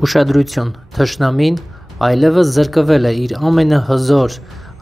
Ուշադրություն, թշնամին այլևս զրկվել է իր ամենահզոր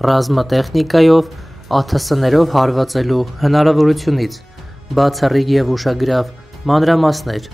ռազմատեխնիկայով ԱԹՍ-ներով հարվածելու հնարավորությունից։ Բացառիկ եւ ուշագրավ մանրամասներ։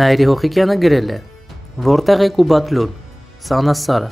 Նաիրի Հոխիկյանը գրել է. Որտեղ է Կուբատլուն, Սանասարը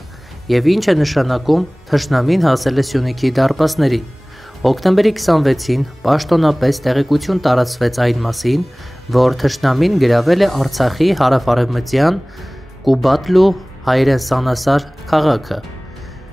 եւ ինչ է նշանակում թշնամին հասել է Սյունիքի դարպասներին։ Հոկտեմբերի 26-ին պաշտոնապես տեղեկություն տարածվեց այն մասին, որ թշնամին գրավել է Արցախի հարավարևմտյան Կուբատլու հայրեն Սանասար քաղաքը։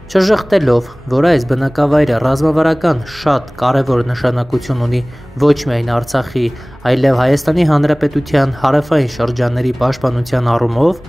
Չժխտելով, որ այս բնակավայրը ռազմավարական շատ կարևոր նշանակություն ունի ոչ միայն Արցախի, այլև Հայաստանի Հանրապետության հարավային շրջանների պաշտպանության առումով,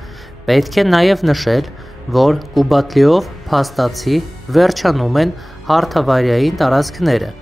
պետք է նաև նշել, որ Կուբատլիով փաստացի վերջանում են հարթավայրային տարածքները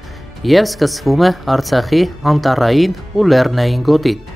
եւ սկսվում է Արցախի անտառային ու լեռնային գոտին։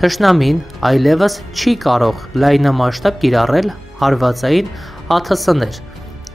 Թշնամին այլևս չի կարող լայնամասշտաբ կիրառել հարվածային ԱԹՍ-ներ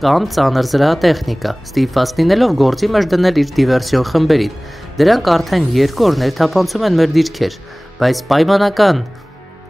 կամ ծանր զրահատեխնիկա, ստիպված լինելով գործի մեջ դնել իր դիվերսիոն խմբերին։ Դրանք արդեն երկու օր ներթափանցում են մեր դիրքեր, բայց պայմանական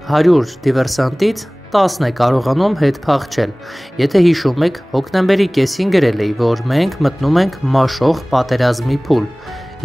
100 դիվերսանտից 10-ն է կարողանում հետ փախչել։ Եթե հիշում եք, հոկտեմբերի կեսին գրել էի, որ մենք մտնում ենք մաշող պատերազմի փուլ։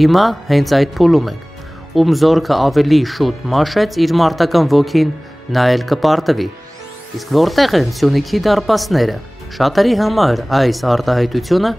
Հիմա հենց այդ փուլում ենք ում զորքը ավելի շուտ մաշեց իր մարտական ոգին, նա էլ կպարտվի։ Իսկ որտեղ են Սյունիքի դարպասները։ Շատերի համար այս արտահայտությունը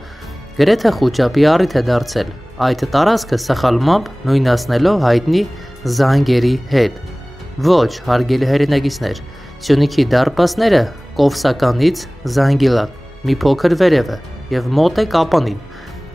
գրեթե խոճապի առիթ է դարձել այդ տարածքը սխալմամբ նույնացնելով հայտնի զանգերի հետ։ Ոչ, հարգելի հերինակիցներ, Սյունիքի դարպասները Կովսականից Զանգիլան, մի փոքր վերև է եւ մոտ է Կապանին։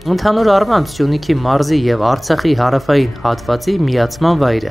Ընդհանուր առմամբ Սյունիքի մարզի եւ Արցախի հարավային հատվածի միացման վայրը,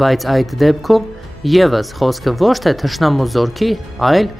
բայց այդ դեպքում Եվս խոսքը ոչ թե թշնամու զորքի, այլ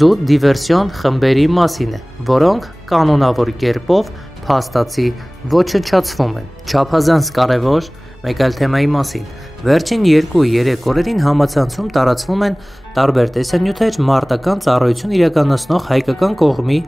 զուտ դիվերսիոն խմբերի մասին է, որոնք կանոնավոր կերպով փաստացի ոչնչացվում են։ Չափազանց կարևոր մեկ այլ թեմայի մասին։ Վերջին 2-3 օրերին համացանցում տարածվում են տարբեր տեսանյութեր մարտական ծառայություն իրականացնող հայկական կողմի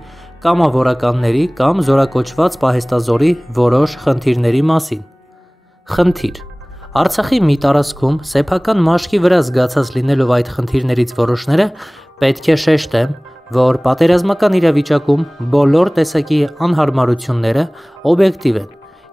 կամավորականների կամ զորակոչված պահեստազորի որոշ խնդիրների մասին։ Խնդիր. Արցախի մի տարածքում սեփական մաշկի վրա զգացած լինելով այդ խնդիրներից որոշները պետք է շեշտեմ, որ պատերազմական իրավիճակում բոլոր տեսակի անհարմարությունները օբյեկտիվ են։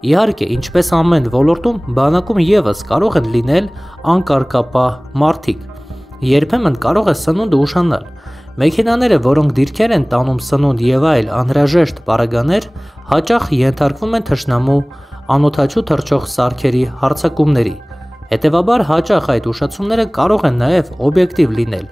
Իհարկե, ինչպես ամեն ոլորտում, բանակում եւս կարող են լինել անկարգապահ մարդիկ։ Երբեմն կարող է սնունդը ուշանալ։ Մեքենաները, որոնք դիրքեր են տանում սնունդ եւ այլ անհրաժեշտ պարագաներ, հաճախ ենթարկվում են թշնամու անօթաչու թռչող սարքերի հարցակումների։ Հետևաբար հաճախ այդ ուշացումները կարող են նաև օբյեկտիվ լինել։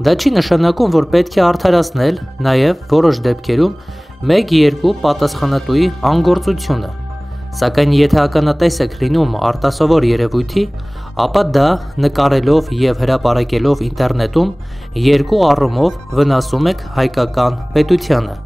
Դա չի նշանակում, որ պետք է արդարացնել նաև որոշ դեպքերում 1-2 պատասխանատուի անգործությունը։ Սակայն եթե ականատես եք լինում արտասովոր երևույթի, ապա դա նկարելով եւ հրապարակելով ինտերնետում երկու առումով վնասում եք հայկական պետությանը։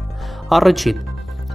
Առաջին.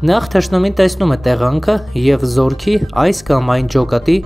Նախ թշնամին տեսնում է տեղանքը եւ զորքի այս կամ այն ջոկատի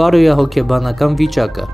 բարոյահոգեբանական վիճակը,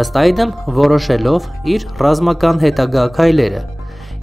ըստ այդմ որոշելով իր ռազմական հետագա քայլերը։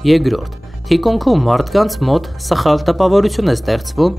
Երկրորդ, թիկունքում մարդկանց մոտ սխալ տպավորություն է ստեղծվում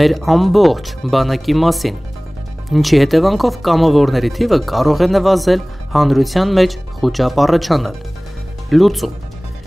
մեր ամբողջ բանակի մասին, ինչի հետևանքով կամավորների թիվը կարող է նվազել, հանրության մեջ խոճապ առաջանալ։ Լուծում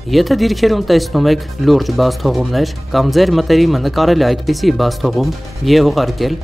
Եթե դիրքերում տեսնում եք լուրջ բաստողումներ կամ ձեր մտերիմը նկարել է այդպիսի բաստողում եւ ուղարկել,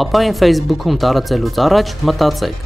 ապա այն Facebook-ում տարածելուց առաջ մտածեք.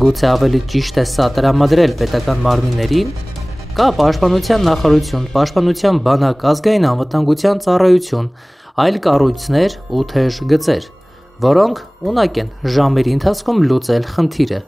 գուցե ավելի ճիշտ է սա տրամադրել պետական մարմիններին, Կա Պաշտպանության նախարարություն, Պաշտպանության բանակ, ազգային անվտանգության ծառայություն, այլ կառույցներ ու թեժ գծեր, որոնք ունակ են ժամերի ընթացքում լուծել խնդիրը։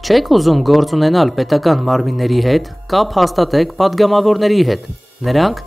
Չեք ուզում գործ ունենալ պետական մարմինների հետ, կապ հաստատեք падգամավորների հետ։ Նրանք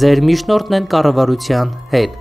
ձեր միջնորդն են կառավարության հետ։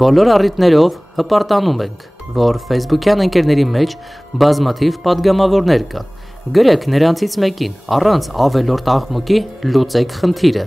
Բոլոր առիթներով հպարտանում ենք, որ Facebook-յան ընկերների մեջ բազմաթիվ падգամավորներ կան Գրեք նրանցից մեկին, առանց ավելորդ աղմուկի լուծեք խնդիրը։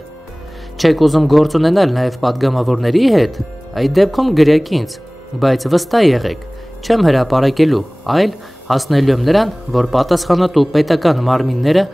Չեք ուզում գործ ունենալ նաև падգամավորների հետ, այդ դեպքում գրեք ինձ, բայց վստահ եղեք, չեմ հրաապարակելու, այլ հասնելու եմ նրան, որ պատասխանատու պետական մարմինները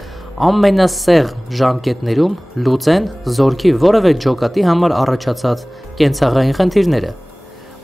ամենասեղմ ժամկետներում լուծեն զորքի որևէ ջոկատի համար առաջացած կենցաղային խնդիրները։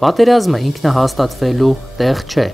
Պատերազմը ինքնահաստատվելու տեղ չէ։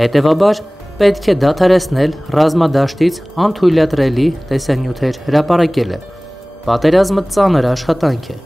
Հետևաբար պետք է դադարեցնել ռազմադաշտից անթույլատրելի տեսանյութեր հրապարակելը։ Պատերազմը ծանր աշխատանք է,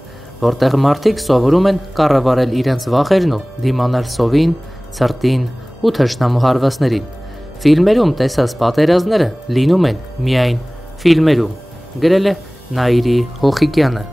որտեղ մարդիկ սովորում են կառավարել իրենց վախերն ու դիմանալ սովին, ցրտին ու թշնամու հարվածներին։ Ֆիլմերում տեսած պատերազմները լինում են միայն ֆիլմերում, գրել է Նաիրի Հոխիկյանը։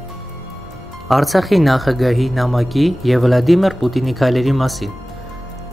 Արցախի նախագահի նամակի եւ Վլադիմիր Պուտինի քայլերի մասին։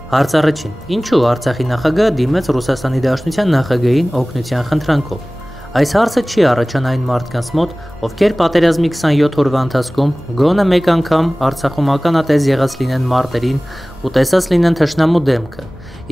Հարց առաջին. Ինչու Արցախի նախագահը դիմեց Ռուսաստանի Դաշնության նախագահին օգնության խնդրանքով։ Այս հարցը չի առաջան այն մարդկանց մոտ, ովքեր պատերազմի 27 օրվա ընթացքում գոնե մեկ անգամ Արցախում ականատես եղած լինեն մարտերին ու տեսած լինեն թշնամու դեմքը։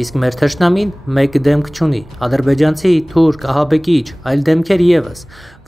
Իսկ մեր թշնամին մեկ դեմք չունի՝ ադրբեջանցի, թուրք, ահաբեկիչ, այլ դեմքեր եւս,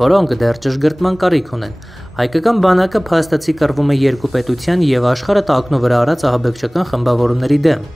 որոնք դեռ ճշգրտման կարիք ունեն։ Հայկական բանակը փաստացի կռվում է երկու պետության եւ աշխարհը տակնու վրա արած ահաբեկչական խմբավորումների դեմ։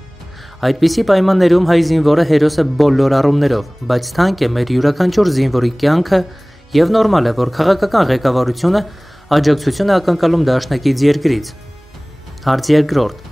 Այդպիսի պայմաններում հայ զինվորը հերոս է բոլոր առումներով, բայց թանկ է մեր յուրաքանչյուր զինվորի կյանքը եւ նորմալ է, որ քաղաքական ղեկավարությունը աջակցություն է ակնկալում դաշնակից երկրից։ Հարց երկրորդ.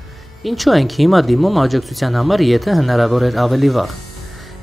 Ինչու ենք հիմա դիմում աջակցության համար, եթե հնարավոր էր ավելի վաղ։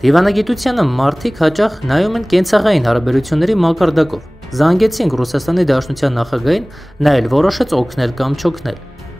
Դիվանագիտությանը մարդիկ հաճախ նայում են կենցաղային հարաբերությունների մակարդակով։ Զանգեցինք Ռուսաստանի Դաշնության նախագահին, նա էլ որոշեց օգնել կամ չօգնել։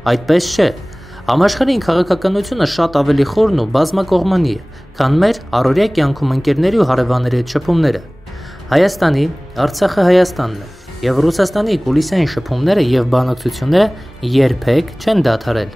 Այդպես չէ, Համաշխարհային քաղաքականությունը շատ ավելի խորն ու բազմակողմանի է, քան մեր առօրյա կյանքում ընկերների ու հարևանների հետ շփումները։ Հայաստանի, Արցախը Հայաստանն է, եւ Ռուսաստանի կուլիսային շփումները եւ բանակցությունները երբեք չեն դադարել։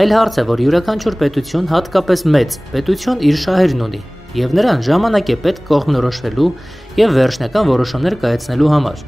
Այլ հարց է, որ յուրաքանչյուր պետություն, հատկապես մեծ պետություն իր շահերն ունի, եւ նրան ժամանակ է պետք կողմնորոշվելու եւ վերջնական որոշումներ կայացնելու համար։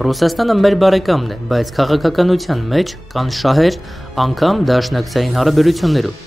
Ռուսաստանը մեր բարեկամն է, բայց քաղաքականության մեջ կան շահեր, անգամ դաշնակցային հարաբերություններում։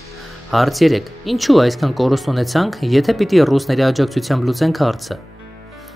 Հարց 3. Ինչու այսքան կորուստ ունեցանք, եթե պիտի ռուսների աջակցությամբ լուծենք հարցը։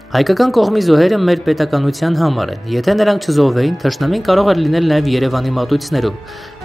Հայկական կողմի զոհերը մեր պետականության համար են։ Եթե նրանք չզոհվեին, թշնամին կարող էր լինել նաև Երևանի մատույցներում։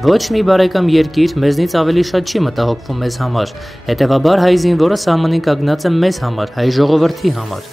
Ոչ մի բարեկամ երկիր մեզնից ավելի շատ չի մտահոգվում մեզ համար։ Հետևաբար հայ զինվորը սահմանին կանգնած է մեզ համար, հայ ժողովրդի համար։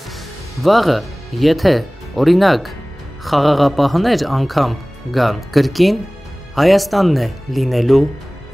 Վաղը, եթե օրինակ խաղաղապահներ անգամ գան կրկին Հայաստանն է լինելու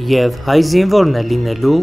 եւ հայ զինվորն է լինելու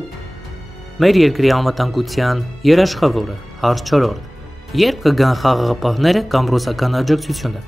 մեր երկրի անվտանգության երաշխավորը հարց 4 երբ կգան խաղաղապահները կամ ռուսական աջակցությունը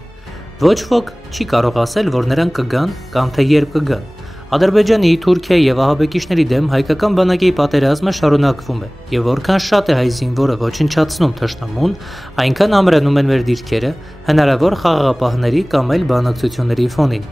ոչ ոք չի կարող ասել որ նրանք կգան կամ թե երբ կգան Ադրբեջանի, Թուրքիայի եւ ահաբեկիչների դեմ հայկական բանակի պատերազմը շարունակվում է, եւ որքան շատ է հայ զինվորը ոչնչացնում թշնամուն, այնքան ամրանում են մեր դիրքերը հնարավոր խաղաղապահների կամ այլ բանակցությունների ֆոնին։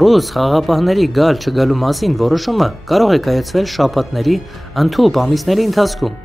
Ռուս խաղաղապահների գալ չգալու մասին որոշումը կարող է կայացվել շաբաթների, ընդհուպ ամիսների ընթացքում,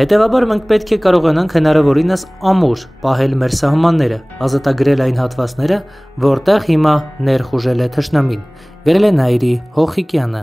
Հետևաբար մենք պետք է կարողանանք հնարավորինս ամուր պահել մեր սահմանները, ազատագրել այն հատվածները, որտեղ հիմա ներխուժել է թշնամին։ Գրել է Նայիրի Հոխիկյանը